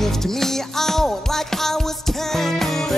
sniffed me out like I was kangaroo.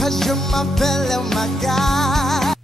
Cause you're my fella, my guy.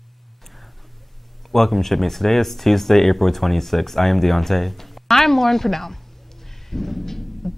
Welcome, shipmates. Today is Tuesday, April 26th. I am Deontay. I'm Lauren Purnell.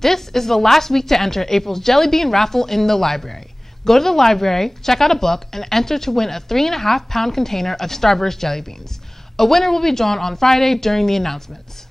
This is the last week to enter April's Jelly Bean raffle in the library. Go to the library, check out a book, and enter to win a three and a half pound container of Starburst jelly beans. A winner will be drawn on Friday during the announcements.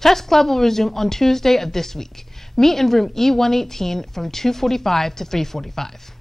Chess Club will resume on Tuesday of this week. Meet in room E118 from 2:45 to 3:45.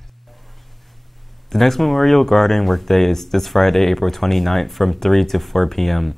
The next Memorial Garden workday is this Friday, April 29th from 3 to 4 p.m.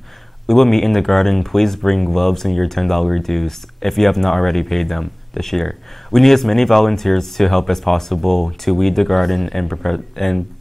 We will meet in the garden. Please bring gloves and your $10 dues if you have not already paid them this year. We need as many volunteers to help as possible to weed the garden and prepare and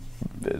uh,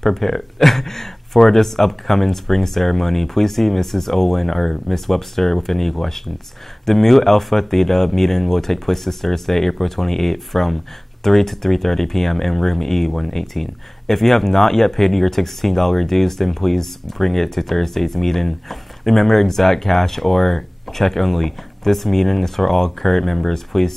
prepare for this upcoming spring ceremony. Please see Mrs. Owen or Miss Webster with any questions. The Mu Alpha Theta meeting will take place this Thursday, April 28th from 3 to 3.30 p.m. in room E118. If you have not yet paid your $16 dues, then please bring it to Thursday's meeting. Remember exact cash or check only. This meeting is for all current members. Please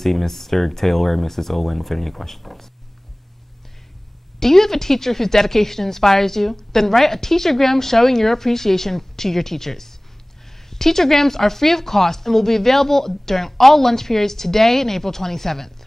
see Mr. Taylor or Mrs. Owen with any questions. Do you have a teacher whose dedication inspires you? Then write a teachergram showing your appreciation to your teachers. Teachergrams are free of cost and will be available during all lunch periods today and April 27th.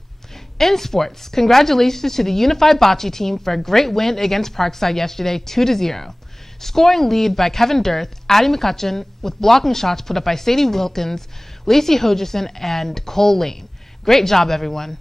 In sports, congratulations to the Unified Bocce team for a great win against Parkside yesterday 2 0. Scoring lead by Kevin Dirth, Addie McCutcheon, with blocking shots put up by Sadie Wilkins, Lacey Hogerson, and Cole Lane. Great job, everyone.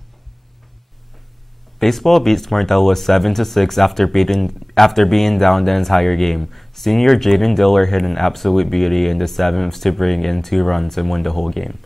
Baseball beats Mardela 7 to 6 after beating after being down the entire game. Senior Jaden Diller hit an absolute beauty in the seventh to bring in two runs and win the whole game.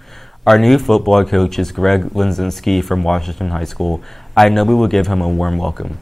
Our new football coach is Greg Linzinski from Washington High School. I know we will give him a warm welcome.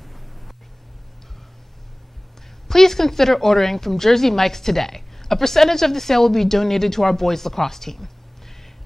Please consider ordering from Jersey Mike's today. A percentage of the sale will be donated to our boys lacrosse team.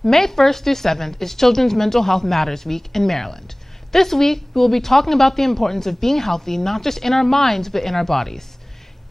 May 1st through 7th is Children's Mental Health Matters Week in Maryland. This week, we will be talking about the importance of being healthy not just in our minds but in our bodies.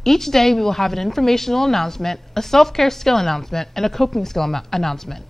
Each day, we will have an informational announcement, a self care skill announcement, and a coping skill announcement.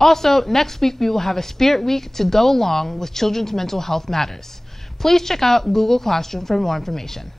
Also, next week we will have a Spirit Week to go along with Children's Mental Health Matters. Please check out Google Classroom for more information.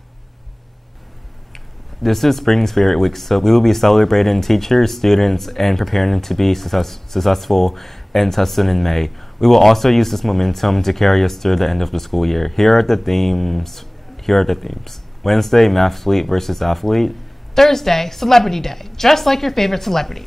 This is Spring Spirit Week, so we will be celebrating teachers, students, and preparing them to be success- successful in testing in May. We will also use this momentum to carry us through the end of the school year. Here are the themes. Here are the themes. Wednesday, Mathlete versus Athlete. Thursday, Celebrity Day. Dress like your favorite celebrity.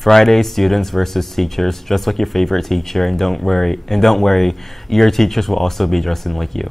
Friday, students versus teachers, dress like your favorite teacher, and don't worry, and don't worry, your teachers will also be dressing like you.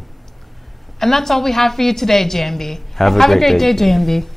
And that's all we have for you today, JMB. Have a have great a great day. day, JMB.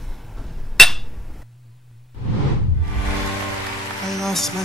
Lost